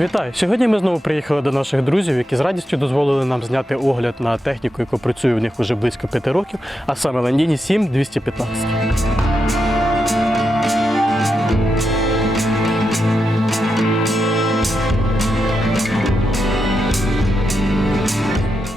Вітаю! Сьогодні ми знову приїхали до наших друзів, які з радістю дозволили нам зняти огляд на техніку, яка працює в них уже близько 5 років, а саме Landini 7 215.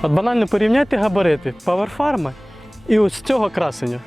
От банально порівняйте габарити Farm і ось цього красення.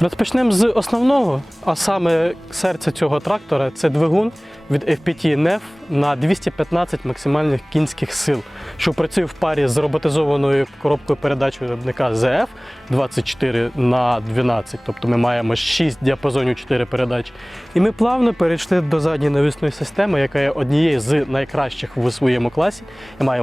Розпочнемо з основного, а саме серце цього трактора це двигун від FPT NEF на 215 максимальних кінських сил, що працює в парі з роботизованою коробкою передач виробника ZF 24 на 12, тобто ми маємо 6 діапазонів 4 передач. І ми плавно перейшли до задньої навісної системи, яка є однією з найкращих в своєму класі і має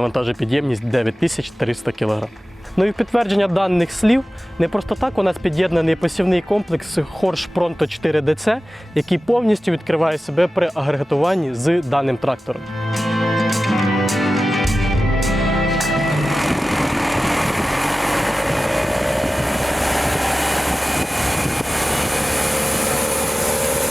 вантажопідємність 9300 кг. Ну і в підтвердження даних слів, не просто так у нас під'єднаний посівний комплекс Horsch Pronto 4DC, який повністю відкриває себе при агрегатуванні з даним трактором.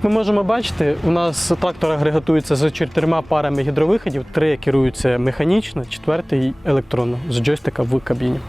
Як ми можемо бачити, у нас трактор агрегатується з чотирма парами гідровиходів, три керуються механічно, четвертий електронно з джойстика в кабіні.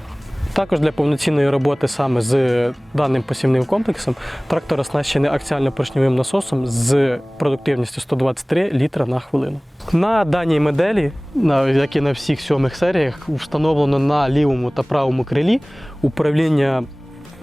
Також для повноцінної роботи саме з даним посівним комплексом трактор оснащений акціально-поршневим насосом з продуктивністю 123 літра на хвилину. На даній моделі, як і на всіх сьомих серіях, встановлено на лівому та правому крилі управління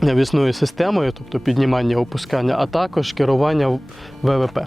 навісною системою, тобто піднімання опускання, а також керування ВВП.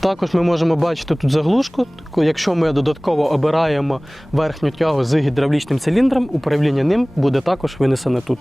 Також ми можемо бачити тут заглушку. Якщо ми додатково обираємо верхню тягу з гідравлічним циліндром, управління ним буде також винесене тут.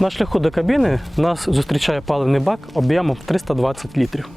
На шляху до кабіни нас зустрічає паливний бак об'ємом 320 літрів.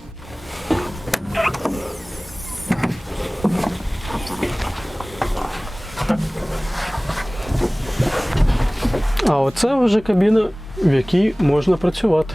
А оце вже кабіна, в якій можна працювати.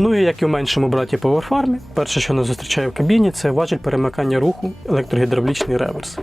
Ну і як і в меншому браті Powerfarm, перше, що нас зустрічає в кабіні, це важіль перемикання руху електрогідравлічний реверс,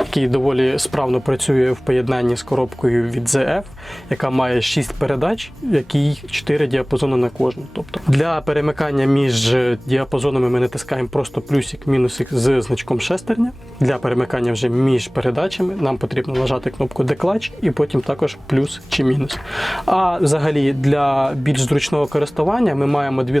який доволі справно працює в поєднанні з коробкою від ZF, яка має 6 передач, який 4 діапазони на кожну. Тобто для перемикання між діапазонами ми натискаємо просто плюсик, мінусик з значком шестерня. Для перемикання вже між передачами нам потрібно нажати кнопку деклач і потім також плюс чи мінус. А взагалі для більш зручного користування ми маємо дві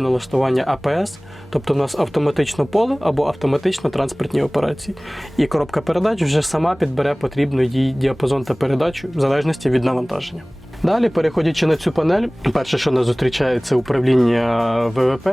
налаштування APS, тобто у нас автоматично поле або автоматично транспортні операції. І коробка передач вже сама підбере потрібний їй діапазон та передачу в залежності від навантаження. Далі, переходячи на цю панель, перше, що нас зустрічає, це управління ВВП.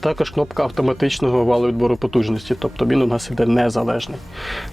Також кнопка автоматичного валу відбору потужності, тобто він у нас іде незалежний.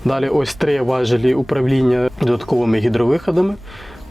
Далі ось три важелі управління додатковими гідровиходами,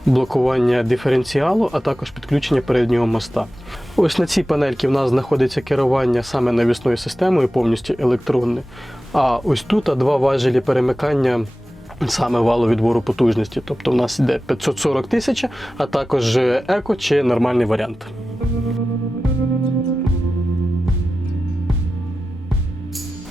блокування диференціалу, а також підключення переднього моста. Ось на цій панельці в нас знаходиться керування саме навісною системою, повністю електронне. А ось тут два важелі перемикання саме валу відбору потужності. Тобто в нас йде 540 тисяч, а також еко чи нормальний варіант.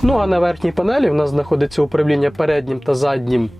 Ну а на верхній панелі в нас знаходиться управління переднім та заднім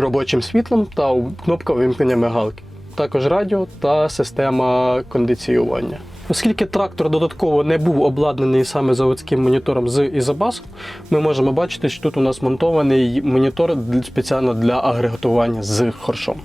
робочим світлом та кнопка вимкнення мигалки. Також радіо та система кондиціювання. Оскільки трактор додатково не був обладнаний саме заводським монітором з Ізобасу, ми можемо бачити, що тут у нас монтований монітор спеціально для агрегатування з хоршом.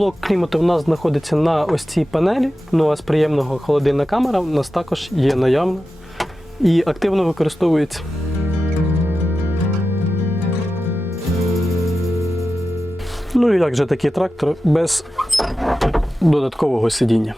Блок клімату у нас знаходиться на ось цій панелі. Ну а з приємного холодильна камера у нас також є наявна і активно використовується. Ну і як же такий трактор без додаткового сидіння.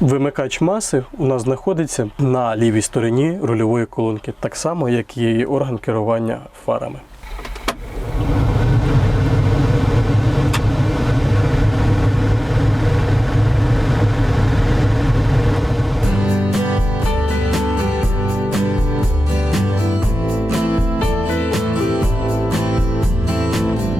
Вимикач маси у нас знаходиться на лівій стороні рульової колонки, так само, як і орган керування фарами.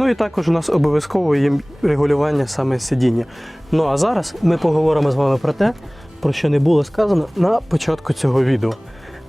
Ну і також у нас обов'язково є регулювання саме сидіння. Ну а зараз ми поговоримо з вами про те, про що не було сказано на початку цього відео.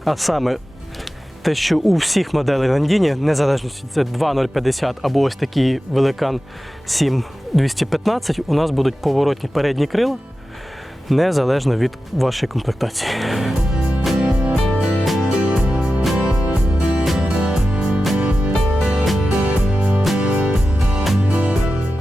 А саме те, що у всіх моделей Landini, незалежно це 2.050 або ось такий великан 7215, у нас будуть поворотні передні крила, незалежно від вашої комплектації.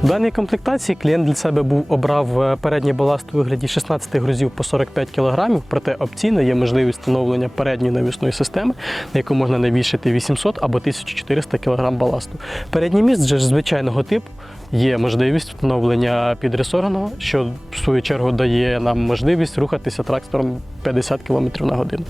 В даній комплектації клієнт для себе був обрав е, передній баласт у вигляді 16 грузів по 45 кг, проте опційно є можливість встановлення передньої навісної системи, на яку можна навішати 800 або 1400 кг баласту. Передній міст же звичайного типу є можливість встановлення підресорного, що в свою чергу дає нам можливість рухатися трактором 50 км на годину.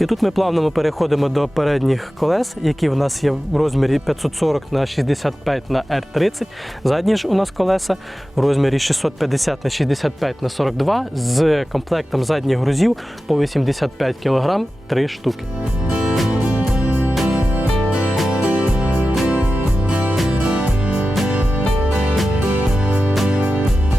І тут ми плавно переходимо до передніх колес, які в нас є в розмірі 540 на 65 на R30. Задні ж у нас колеса в розмірі 650 на 65 на 42 з комплектом задніх грузів по 85 кг 3 штуки.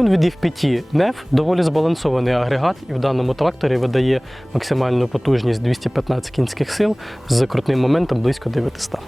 Двигун від FPT NEF доволі збалансований агрегат і в даному тракторі видає максимальну потужність 215 кінських сил з крутним моментом близько 900.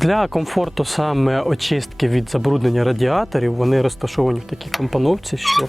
Для комфорту саме очистки від забруднення радіаторів вони розташовані в такій компоновці, що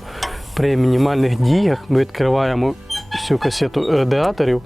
при мінімальних діях ми відкриваємо всю касету радіаторів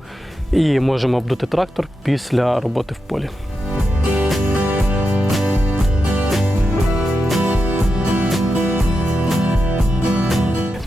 і можемо обдути трактор після роботи в полі.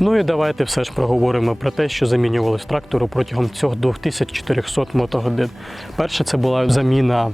Ну і давайте все ж проговоримо про те, що замінювалось трактору протягом цього 2400 мотогодин. Перше, це була заміна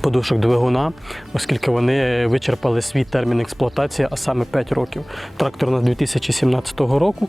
подушок двигуна, оскільки вони вичерпали свій термін експлуатації, а саме 5 років. Трактор на 2017 року.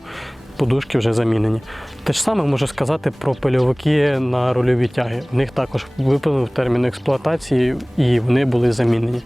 Подушки вже замінені. Те ж саме можу сказати про пильовики на рульові тяги. У них також виповнив термін експлуатації і вони були замінені.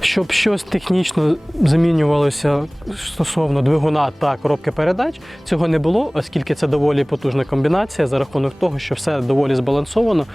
Щоб щось технічно замінювалося стосовно двигуна та коробки передач, цього не було, оскільки це доволі потужна комбінація за рахунок того, що все доволі збалансовано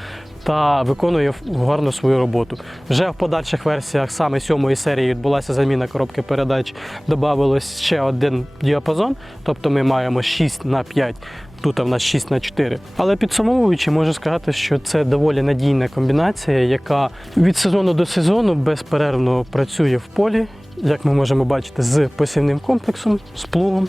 та виконує гарно свою роботу. Вже в подальших версіях саме сьомої серії відбулася заміна коробки передач, додавалось ще один діапазон, тобто ми маємо 6 на 5 Тут в нас 6 на 4. Але підсумовуючи, можу сказати, що це доволі надійна комбінація, яка від сезону до сезону безперервно працює в полі, як ми можемо бачити, з посівним комплексом, з плугом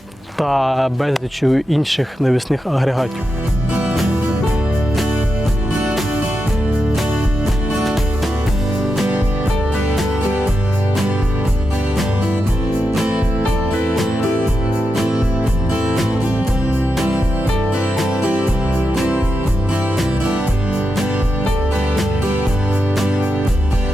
та безлічю інших навісних агрегатів.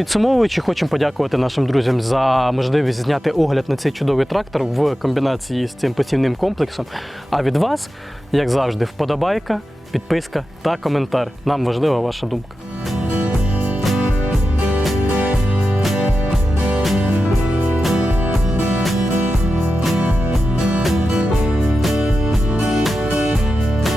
Підсумовуючи, хочемо подякувати нашим друзям за можливість зняти огляд на цей чудовий трактор в комбінації з цим посівним комплексом. А від вас, як завжди, вподобайка, підписка та коментар. Нам важлива ваша думка.